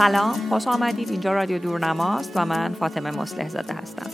سلام خوش آمدید. اینجا رادیو دورنماست و من فاطمه مصلح زاده هستم.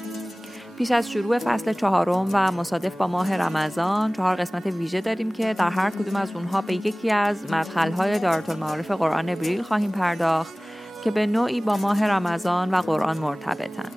پیش از شروع فصل چهارم و مصادف با ماه رمضان چهار قسمت ویژه داریم که در هر کدوم از اونها به یکی از مدخلهای دارت المعارف قرآن بریل خواهیم پرداخت که به نوعی با ماه رمضان و قرآن مرتبطن.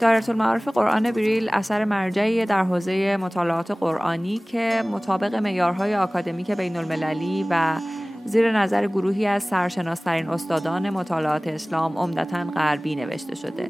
دارت المعارف قرآن بریل اثر مرجعی در حوزه مطالعات قرآنی که مطابق معیارهای آکادمیک بین المللی و زیر نظر گروهی از سرشناسترین استادان مطالعات اسلام عمدتا غربی نوشته شده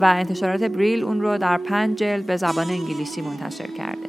و انتشارات بریل اون رو در پنج جلد به زبان انگلیسی منتشر کرده.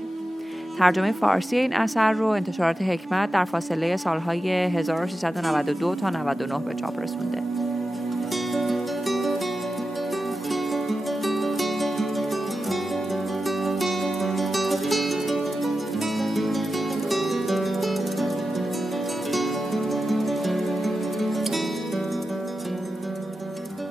ترجمه فارسی این اثر رو انتشارات حکمت در فاصله سالهای 1392 تا 99 به چاپ رسونده.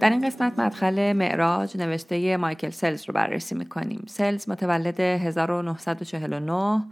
در این قسمت مدخل معراج نوشته مایکل سلز رو بررسی می‌کنیم. سلز متولد 1949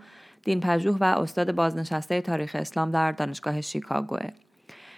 دین پژوه و استاد بازنشسته تاریخ اسلام در دانشگاه شیکاگوه.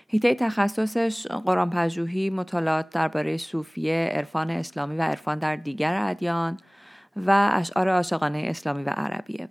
هیته تخصصش قرآن پژوهی، مطالعات درباره صوفیه، عرفان اسلامی و عرفان در دیگر ادیان و اشعار عاشقانه اسلامی و عربیه.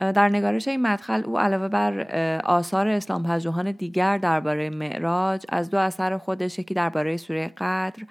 در نگارش این مدخل او علاوه بر آثار اسلام پژوهان دیگر درباره معراج از دو اثر خودش یکی درباره سوره قدر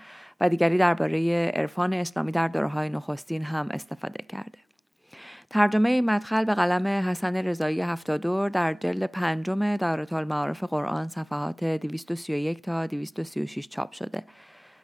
و دیگری درباره عرفان اسلامی در دوره‌های نخستین هم استفاده کرده. ترجمه این مدخل به قلم حسن رضایی هفتادور در جلد پنجم دارت المعارف قرآن صفحات 231 تا 236 چاپ شده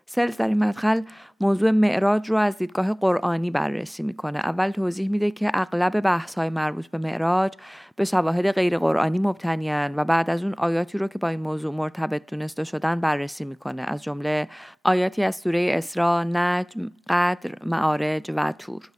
سلز در این مدخل موضوع معراج رو از دیدگاه قرآنی بررسی می‌کنه. اول توضیح میده که اغلب بحث های مربوط به معراج به شواهد غیر قرآنی مبتنیان و بعد از اون آیاتی رو که با این موضوع مرتبط دونسته شدن بررسی می‌کنه. از جمله آیاتی از سوره اسراء، نجم، قدر، معارج و تور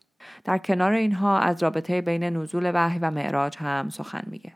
در کنار اینها از رابطه بین نزول وحی و معراج هم سخن میگه.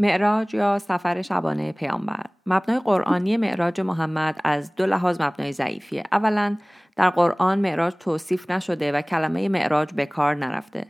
معراج یا سفر شبانه پیامبر. مبنای قرآنی معراج محمد از دو لحاظ مبنای ضعیفیه. اولا در قرآن معراج توصیف نشده و کلمه معراج به کار نرفته.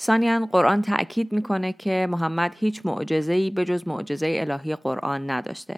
ثانیا قرآن تأکید می‌کنه که محمد هیچ معجزه‌ای به جز معجزه الهی قرآن نداشته.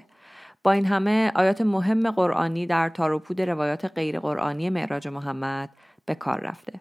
با این همه آیات مهم قرآنی در تاروپود روایات غیر قرآنی معراج محمد به کار رفته.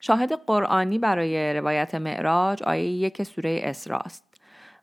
شاهد قرآنی برای روایت معراج آیه یک سوره اسراست.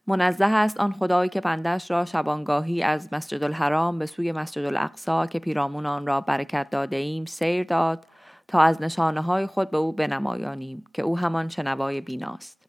منزه است آن خدایی که بندش را شبانگاهی از مسجد الحرام به سوی مسجد الاقصا که پیرامون آن را برکت داده ایم سیر داد تا از نشانه های خود به او بنمایانیم که او همان شنوای بیناست.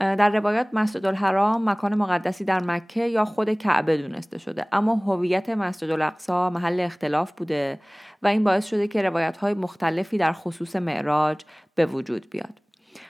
در روایات مسجد الحرام مکان مقدسی در مکه یا خود کعبه دونسته شده اما هویت مسجد الاقصا محل اختلاف بوده و این باعث شده که روایت های مختلفی در خصوص معراج به وجود بیاد.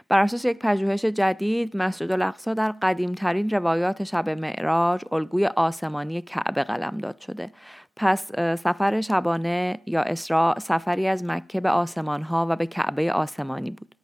بر اساس یک پژوهش جدید مسجد الاقصا در قدیمترین روایات شب معراج الگوی آسمانی کعبه قلمداد شده. پس سفر شبانه یا اسراء سفری از مکه به آسمان ها و به کعبه آسمانی بود.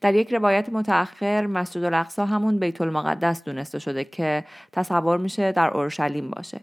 در یک روایت متأخر مسجد الاقصا همون بیت المقدس دونسته شده که تصور میشه در اورشلیم باشه.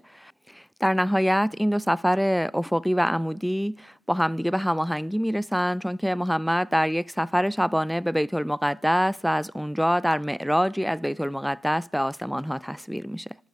در نهایت این دو سفر افقی و عمودی با همدیگه به هماهنگی می‌رسن چون که محمد در یک سفر شبانه به بیت المقدس و از اونجا در معراجی از بیت المقدس به آسمان ها تصویر میشه.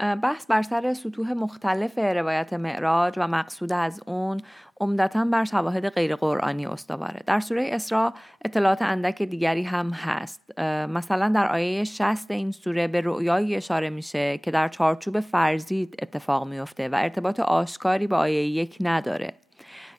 بحث بر سر سطوح مختلف روایت معراج و مقصود از اون عمدتا بر شواهد غیر قرآنی استواره. در سوره اسراء اطلاعات اندک دیگری هم هست. مثلا در آیه 60 این سوره به رؤیایی اشاره میشه که در چارچوب فرزید اتفاق میفته و ارتباط آشکاری با آیه یک نداره.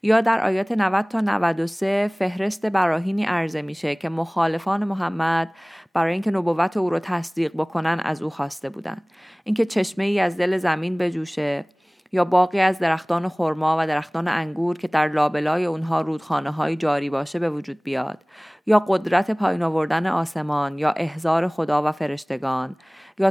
یا در آیات 90 تا 93 فهرست براهینی عرضه میشه که مخالفان محمد برای اینکه نبوت او رو تصدیق بکنن از او خواسته بودند اینکه چشمه ای از دل زمین بجوشه یا باقی از درختان خرما و درختان انگور که در لابلای اونها رودخانه های جاری باشه به وجود بیاد. یا قدرت پایین آوردن آسمان یا احزار خدا و فرشتگان یا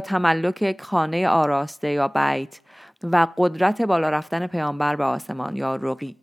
تملک خانه آراسته یا بیت و قدرت بالا رفتن پیامبر به آسمان یا رقی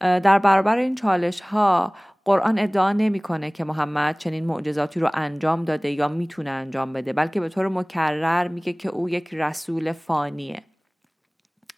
در برابر این چالش ها قرآن ادعا نمی‌کنه که محمد چنین معجزاتی رو انجام داده یا می‌تونه انجام بده بلکه به طور مکرر میگه که او یک رسول فانیه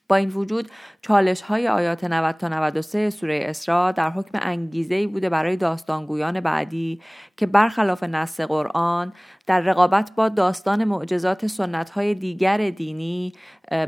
با این وجود چالش های آیات 90 تا 93 سوره اسراء در حکم انگیزه بوده برای داستانگویان بعدی که برخلاف نص قرآن در رقابت با داستان معجزات سنت های دیگر دینی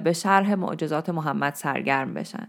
به شرح معجزات محمد سرگرم بشن.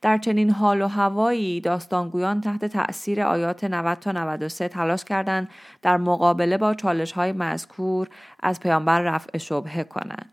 در چنین حال و هوایی داستانگویان تحت تأثیر آیات 90 تا 93 تلاش کردند در مقابله با چالش های مذکور از پیامبر رفع شبهه کنند.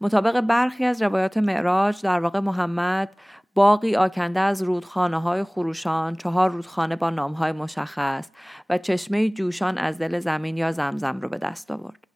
مطابق برخی از روایات معراج در واقع محمد باقی آکنده از رودخانه های خروشان چهار رودخانه با نام های مشخص و چشمه جوشان از دل زمین یا زمزم رو به دست آورد.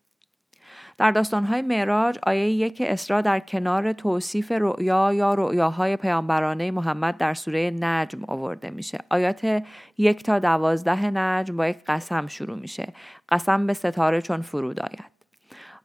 در داستانهای معراج آیه یک اسرا در کنار توصیف رؤیا یا رؤیاهای پیامبرانه محمد در سوره نجم آورده میشه. آیات یک تا دوازده نجم با یک قسم شروع میشه. قسم به ستاره چون فرود آید.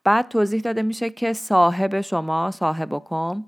بعد توضیح داده میشه که صاحب شما صاحبکم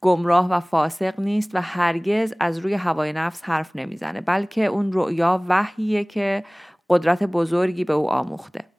گمراه و فاسق نیست و هرگز از روی هوای نفس حرف نمی‌زنه بلکه اون رؤیا وحیه که قدرت بزرگی به او آموخته.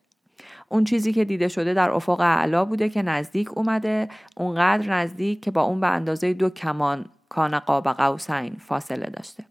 اون چیزی که دیده شده در افق اعلا بوده که نزدیک اومده اونقدر نزدیک که با اون به اندازه دو کمان کان قاب قوسین فاصله داشته.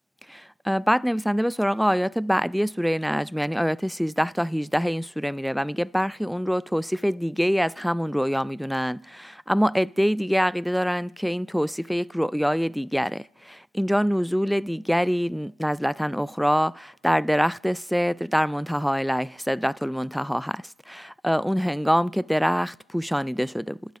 بعد نویسنده به سراغ آیات بعدی سوره نجم یعنی آیات 13 تا 18 این سوره میره و میگه برخی اون رو توصیف دیگه ای از همون رویا می‌دونن اما عده دیگه عقیده دارند که این توصیف یک رویای دیگره. اینجا نزول دیگری نزلتا اخرى در درخت صدر در منتها الیه صدرت المنتها هست. اون هنگام که درخت پوشانیده شده بود.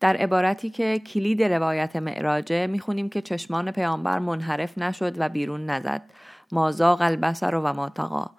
در عبارتی که کلید روایت معراجه می‌خونیم که چشمان پیامبر منحرف نشد و بیرون نزد. مازاق البصر و ماتقا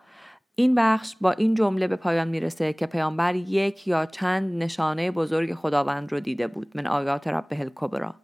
این بخش با این جمله به پایان می‌رسه که پیامبر یک یا چند نشانه بزرگ خداوند رو دیده بود. من آیات رب الکبرا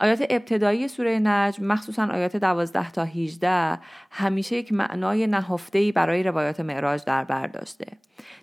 آیات ابتدایی سوره نجم مخصوصا آیات 12 تا 18 همیشه یک معنای نهفته‌ای برای روایات معراج در بر داشته.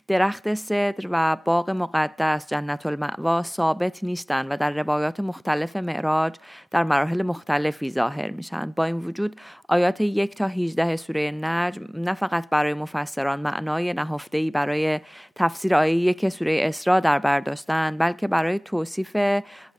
درخت صدر و باغ مقدس جنت المعوا ثابت نیستند و در روایات مختلف معراج در مراحل مختلفی ظاهر میشن. با این وجود آیات یک تا 18 سوره نجم نه فقط برای مفسران معنای نهفته‌ای برای تفسیر آیه یک سوره اسراء در بر داشتن بلکه برای توصیف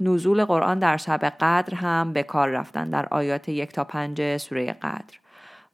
نزول قرآن در شب قدر هم به کار رفتن در آیات یک تا پنج سوره قدر.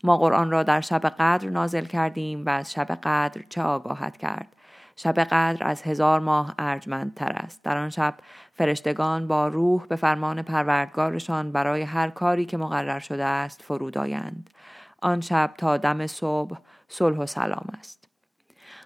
ما قرآن را در شب قدر نازل کردیم و از شب قدر چه آگاهت کرد؟ شب قدر از هزار ماه ارجمندتر است. در آن شب فرشتگان با روح به فرمان پروردگارشان برای هر کاری که مقرر شده است فرود آیند. آن شب تا دم صبح صلح و سلام است.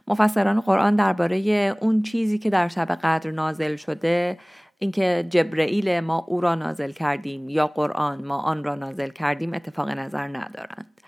مفسران قرآن درباره اون چیزی که در شب قدر نازل شده اینکه جبرئیل ما او را نازل کردیم یا قرآن ما آن را نازل کردیم اتفاق نظر ندارند.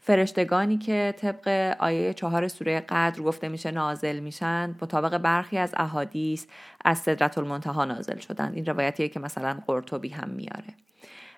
فرشتگانی که طبق آیه چهار سوره قدر گفته میشه نازل میشن مطابق برخی از احادیث از صدرت المنتها نازل شدن این روایتیه که مثلا قرطبی هم میاره.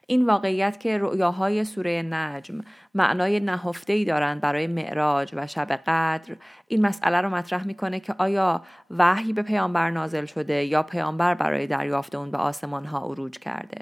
این واقعیت که رؤیاهای سوره نجم معنای نهفته ای دارند برای معراج و شب قدر این مسئله رو مطرح می‌کنه که آیا وحی به پیامبر نازل شده یا پیامبر برای دریافت اون به آسمان ها عروج کرده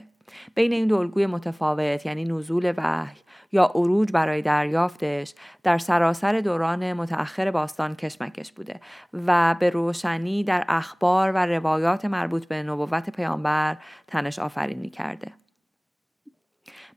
بین این دو متفاوت یعنی نزول وحی یا عروج برای دریافتش در سراسر دوران متأخر باستان کشمکش بوده و به روشنی در اخبار و روایات مربوط به نبوت پیامبر تنش آفرینی کرده.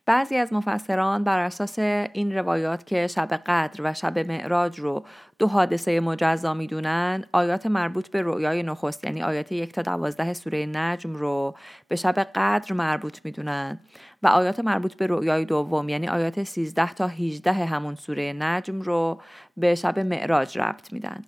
بعضی از مفسران بر اساس این روایات که شب قدر و شب معراج رو دو حادثه مجزا می‌دونن آیات مربوط به رویای نخست یعنی آیات یک تا دوازده سوره نجم رو به شب قدر مربوط می‌دونن و آیات مربوط به رویای دوم یعنی آیات 13 تا 18 همون سوره نجم رو به شب معراج ربط میدن.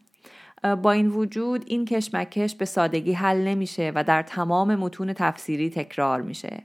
با این وجود این کشمکش به سادگی حل نمیشه و در تمام متون تفسیری تکرار میشه.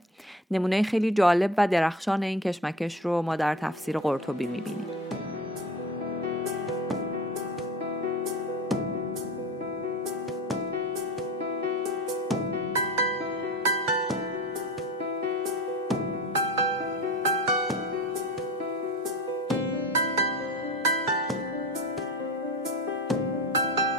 نمونه خیلی جالب و درخشان این کشمکش رو ما در تفسیر قرطبی می‌بینیم.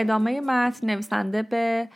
ادامه متن نویسنده به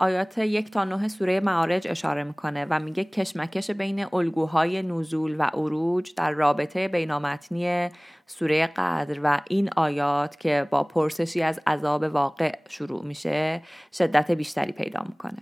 آیات یک تا نه سوره معارج اشاره می‌کنه و میگه کشمکش بین الگوهای نزول و عروج در رابطه بینامتنی سوره قدر و این آیات که با پرسشی از عذاب واقع شروع میشه شدت بیشتری پیدا می‌کنه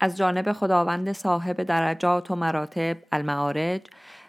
از جانب خداوند صاحب درجات و مراتب المعارج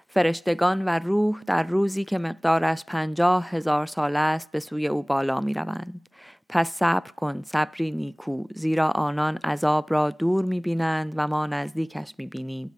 فرشتگان و روح در روزی که مقدارش پنجاه هزار سال است به سوی او بالا می روند. پس صبر کن صبری نیکو زیرا آنان عذاب را دور می بینند و ما نزدیکش می بینیم.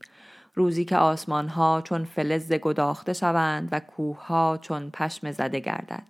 روزی که آسمان ها چون فلز گداخته شوند و کوه ها چون پشم زده گردد.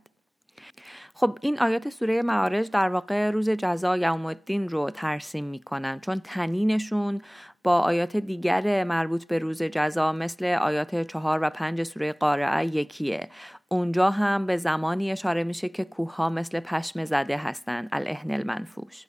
خب این آیات سوره معارج در واقع روز جزا یوم الدین رو ترسیم می‌کنن چون تنینشون با آیات دیگر مربوط به روز جزا مثل آیات چهار و پنج سوره قارعه یکیه اونجا هم به زمانی اشاره میشه که کوه ها مثل پشم زده هستن الاهن المنفوش.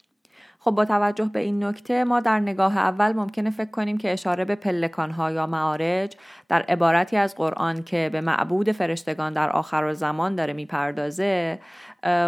خب با توجه به این نکته ما در نگاه اول ممکنه فکر کنیم که اشاره به پلکانها یا معارج در عبارتی از قرآن که به معبود فرشتگان در آخر زمان داره می‌پردازه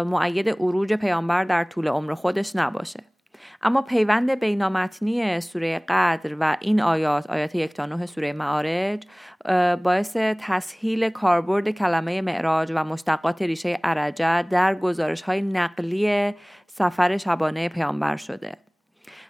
معید عروج پیامبر در طول عمر خودش نباشه. اما پیوند بینامتنی سوره قدر و این آیات آیات یک تا نه سوره معارج باعث تسهیل کاربرد کلمه معراج و مشتقات ریشه عرجه در گزارش های نقلی سفر شبانه پیامبر شده.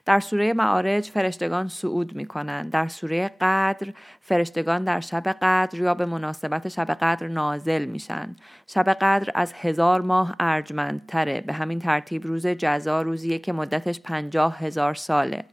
در سوره معارج فرشتگان صعود می کنند. در سوره قدر فرشتگان در شب قدر یا به مناسبت شب قدر نازل میشن. شب قدر از هزار ماه ارجمندتره. به همین ترتیب روز جزا روزیه که مدتش پنجاه هزار ساله.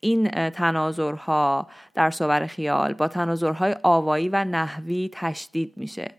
این تناظرها در صور خیال با تناظرهای آوایی و نحوی تشدید میشه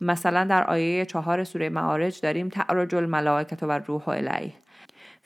مثلا در آیه چهار سوره معارج داریم تعرج الملائکت و روح الیه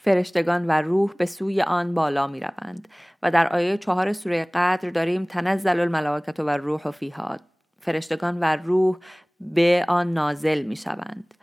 فرشتگان و روح به سوی آن بالا می روند و در آیه چهار سوره قدر داریم تنزل الملائکت و روح فیها. فرشتگان و روح به آن نازل می شوند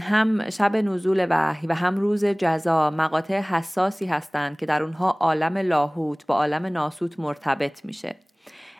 هم شب نزول وحی و هم روز جزا مقاطع حساسی هستند که در اونها عالم لاهوت با عالم ناسوت مرتبط میشه.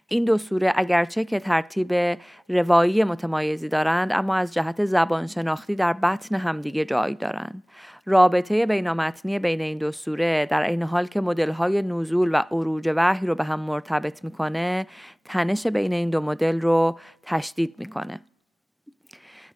این دو سوره اگرچه که ترتیب روایی متمایزی دارند اما از جهت زبان شناختی در بطن همدیگه جای دارند. رابطه بینامتنی بین این دو سوره در این حال که های نزول و عروج وحی رو به هم مرتبط می‌کنه تنش بین این دو مدل رو تشدید می‌کنه.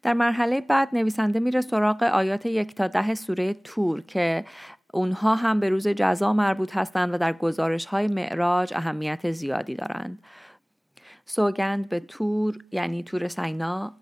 در مرحله بعد نویسنده میره سراغ آیات یک تا ده سوره تور که اونها هم به روز جزا مربوط هستند و در گزارش های معراج اهمیت زیادی دارند. سوگند به تور یعنی تور سینا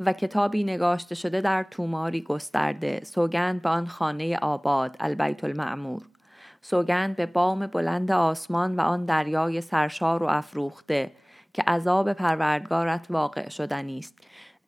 و کتابی نگاشته شده در توماری گسترده. سوگند به آن خانه آباد البیت المعمور. سوگند به بام بلند آسمان و آن دریای سرشار و افروخته که عذاب پروردگارت واقع شدنی است.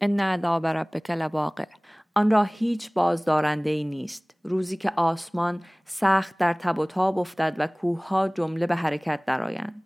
ان عذاب ربک لواقع آن را هیچ بازدارنده ای نیست. روزی که آسمان سخت در تب و تاب افتد و کوهها جمله به حرکت درآیند.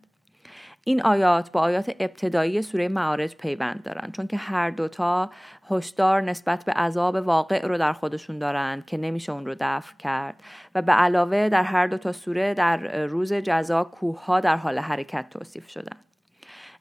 این آیات با آیات ابتدایی سوره معارج پیوند دارند چون که هر دوتا هشدار نسبت به عذاب واقع رو در خودشون دارند که نمیشه اون رو دفع کرد. و به علاوه در هر دوتا سوره در روز جزا کوه در حال حرکت توصیف شدن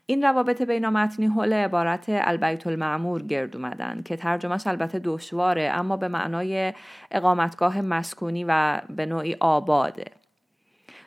این روابط بینامتنی حول عبارت البیت المعمور گرد اومدن که ترجمهش البته دشواره اما به معنای اقامتگاه مسکونی و به نوعی آباده.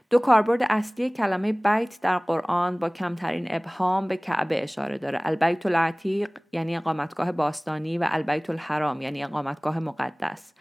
دو کاربرد اصلی کلمه بیت در قرآن با کمترین ابهام به کعبه اشاره داره. البیت العتیق یعنی اقامتگاه باستانی و البیت الحرام یعنی اقامتگاه مقدس.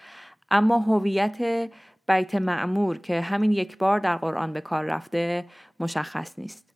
اما هویت بیت معمور که همین یک بار در قرآن به کار رفته مشخص نیست.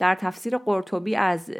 در تفسیر قرطبی از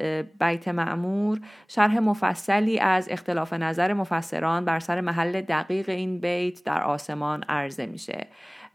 بیت معمور شرح مفصلی از اختلاف نظر مفسران بر سر محل دقیق این بیت در آسمان عرضه میشه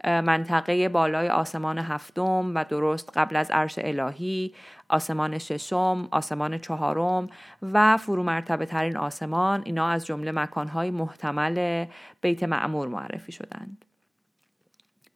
منطقه بالای آسمان هفتم و درست قبل از عرش الهی آسمان ششم، آسمان چهارم و فرو مرتبه ترین آسمان اینا از جمله مکانهای محتمل بیت معمور معرفی شدند.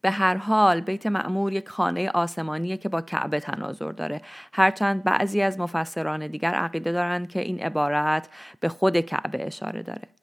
به هر حال بیت معمور یک خانه آسمانیه که با کعبه تناظر داره. هرچند بعضی از مفسران دیگر عقیده دارند که این عبارت به خود کعبه اشاره داره.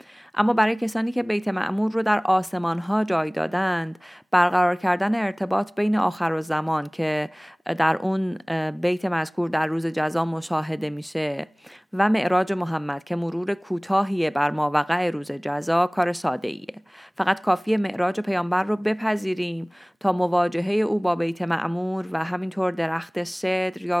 اما برای کسانی که بیت معمور رو در آسمان ها جای دادند برقرار کردن ارتباط بین آخر و زمان که در اون بیت مذکور در روز جزا مشاهده میشه و معراج محمد که مرور کوتاهی بر ماوقع روز جزا کار ساده ایه فقط کافی معراج پیامبر رو بپذیریم تا مواجهه او با بیت معمور و همینطور درخت صدر یا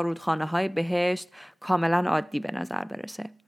رودخانه های بهشت کاملا عادی به نظر برسه.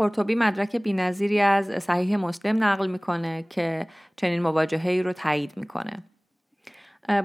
قرطبی مدرک بینظیری از صحیح مسلم نقل می‌کنه که چنین مواجهه رو تایید می‌کنه.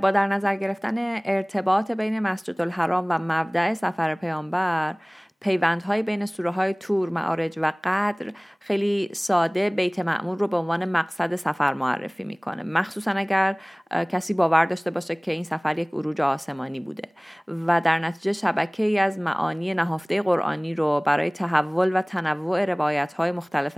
با در نظر گرفتن ارتباط بین مسجد الحرام و مبدع سفر پیامبر پیوندهای بین سوره های تور، معارج و قدر خیلی ساده بیت معمور رو به عنوان مقصد سفر معرفی می‌کنه. مخصوصا اگر کسی باور داشته باشه که این سفر یک عروج آسمانی بوده و در نتیجه شبکه ای از معانی نهفته قرآنی رو برای تحول و تنوع روایت های مختلف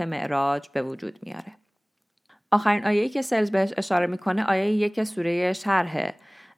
معراج به وجود میاره. آخرین آیه‌ای که سلز بهش اشاره می‌کنه آیه یک سوره شرحه.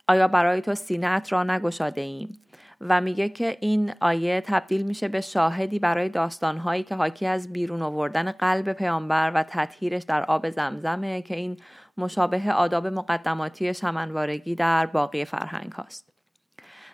آیا برای تو سینه‌ات را نگشاده ایم؟ و میگه که این آیه تبدیل میشه به شاهدی برای داستانهایی که حاکی از بیرون آوردن قلب پیامبر و تطهیرش در آب زمزمه که این مشابه آداب مقدماتی شمن‌وارگی در باقی فرهنگ هاست.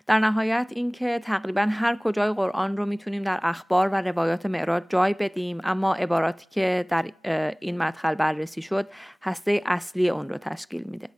در نهایت اینکه تقریبا هر کجای قرآن رو می‌تونیم در اخبار و روایات معراج جای بدیم اما عباراتی که در این مدخل بررسی شد هسته اصلی اون رو تشکیل میده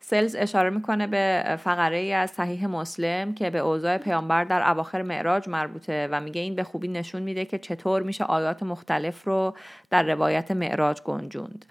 سلز اشاره می‌کنه به فقره ای از صحیح مسلم که به اوضاع پیامبر در اواخر معراج مربوطه و میگه این به خوبی نشون میده که چطور میشه آیات مختلف رو در روایت معراج گنجوند.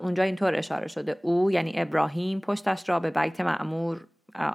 اونجا اینطور اشاره شده. او یعنی ابراهیم پشتش را به بیت معمور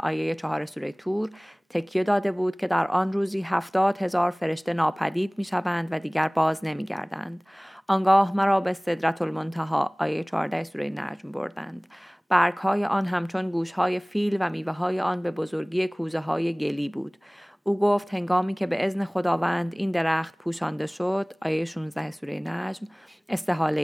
آیه چهار سوره تور تکیه داده بود که در آن روزی هفتاد هزار فرشته ناپدید می‌شوند و دیگر باز نمیگردند. آنگاه مرا به صدرت المنتها آیه 14 سوره نجم بردند. برگهای آن همچون گوشهای فیل و میوه های آن به بزرگی کوزه های گلی بود. او گفت هنگامی که به ازن خداوند این درخت پوشانده شد آیه 16 سوره نجم استحاله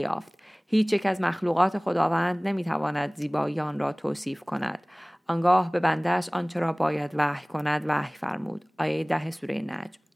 یافت. هیچ یک از مخلوقات خداوند نمی‌تواند زیبایی آن را توصیف کند. آنگاه به بندش آنچه را باید وحی کند وحی فرمود. آیه ده سوره نجم.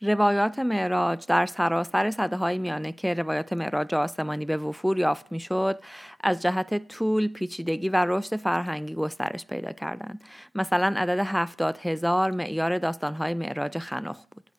روایات معراج در سراسر صده های میانه که روایات معراج آسمانی به وفور یافت می‌شد از جهت طول پیچیدگی و رشد فرهنگی گسترش پیدا کردند. مثلا عدد هفتاد هزار معیار داستانهای معراج خنخ بود.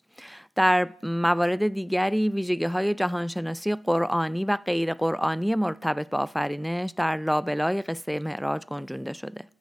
در موارد دیگری ویژگی های جهانشناسی قرآنی و غیر قرآنی مرتبط با آفرینش در لابلای قصه معراج گنجونده شده.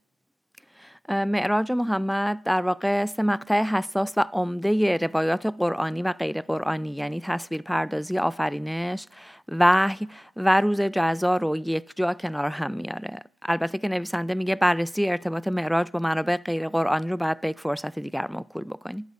معراج محمد در واقع سه مقطع حساس و عمده روایات قرآنی و غیر قرآنی یعنی تصویر پردازی آفرینش وحی و روز جزا رو یک جا کنار هم میاره. البته که نویسنده میگه بررسی ارتباط معراج با منابع غیر قرآنی رو باید به یک فرصت دیگر موکول بکنیم.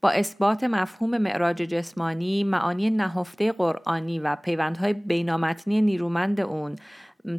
با اثبات مفهوم معراج جسمانی معانی نهفته قرآنی و پیوندهای بینامتنی نیرومند اون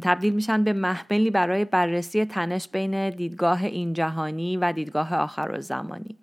تبدیل میشن به محملی برای بررسی تنش بین دیدگاه این جهانی و دیدگاه آخر زمانی.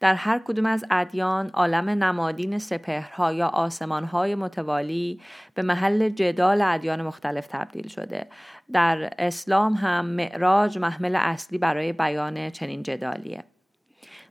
در هر کدوم از ادیان عالم نمادین سپهرها یا آسمانهای متوالی به محل جدال ادیان مختلف تبدیل شده در اسلام هم معراج محمل اصلی برای بیان چنین جدالیه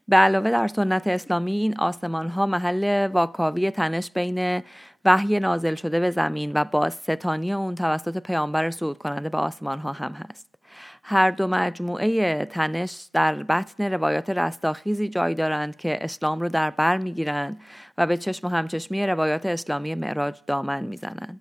به علاوه در سنت اسلامی این آسمان ها محل واکاوی تنش بین وحی نازل شده به زمین و باز ستانی اون توسط پیامبر صعود کننده به آسمان ها هم هست. هر دو مجموعه تنش در بطن روایات رستاخیزی جای دارند که اسلام رو در بر می‌گیرند و به چشم و همچشمی روایات اسلامی معراج دامن می‌زنند.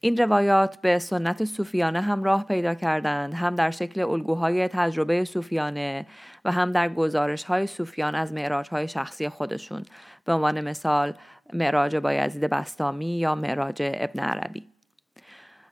این روایات به سنت صوفیانه هم راه پیدا کردند هم در شکل الگوهای تجربه صوفیانه و هم در گزارش های صوفیان از معراج های شخصی خودشون به عنوان مثال معراج بایزید بستامی یا معراج ابن عربی.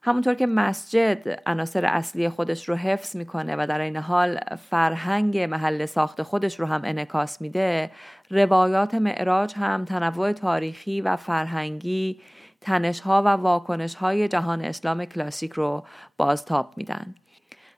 همونطور که مسجد عناصر اصلی خودش رو حفظ می‌کنه و در این حال فرهنگ محل ساخت خودش رو هم انکاس میده روایات معراج هم تنوع تاریخی و فرهنگی تنش ها و واکنش های جهان اسلام کلاسیک رو بازتاب میدن.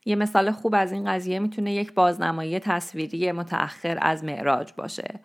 یه مثال خوب از این قضیه می‌تونه یک بازنمایی تصویری متأخر از معراج باشه.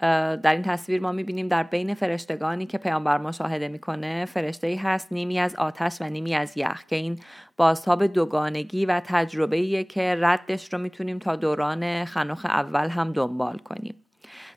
در این تصویر ما می‌بینیم در بین فرشتگانی که پیامبر مشاهده می‌کنه فرشته ای هست نیمی از آتش و نیمی از یخ که این بازتاب دوگانگی و تجربه که ردش رو می‌تونیم تا دوران خنوخ اول هم دنبال کنیم.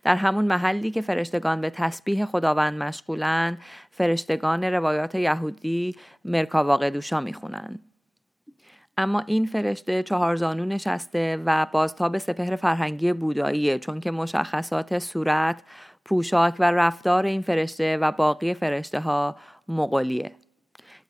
در همون محلی که فرشتگان به تسبیح خداوند مشغولن فرشتگان روایات یهودی مرکاواق دوشا می‌خونن. اما این فرشته چهارزانو نشسته و بازتاب سپهر فرهنگی بوداییه چون که مشخصات صورت، پوشاک و رفتار این فرشته و باقی فرشته ها مغولیه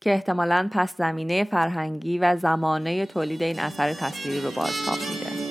که احتمالا پس زمینه فرهنگی و زمانه تولید این اثر تصویری رو بازتاب میده.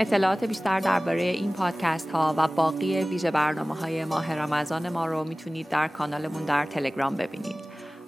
اطلاعات بیشتر درباره این پادکست ها و باقی ویژه برنامه های ماه رمضان ما رو می‌تونید در کانالمون در تلگرام ببینید.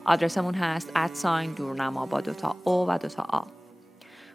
آدرسمون هست ادساین دورنما با دوتا او و دوتا آ.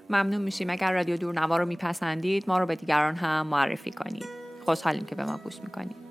ممنون میشیم اگر رادیو دورنما رو میپسندید ما رو به دیگران هم معرفی کنید. خوشحالیم که به ما گوش می‌کنید.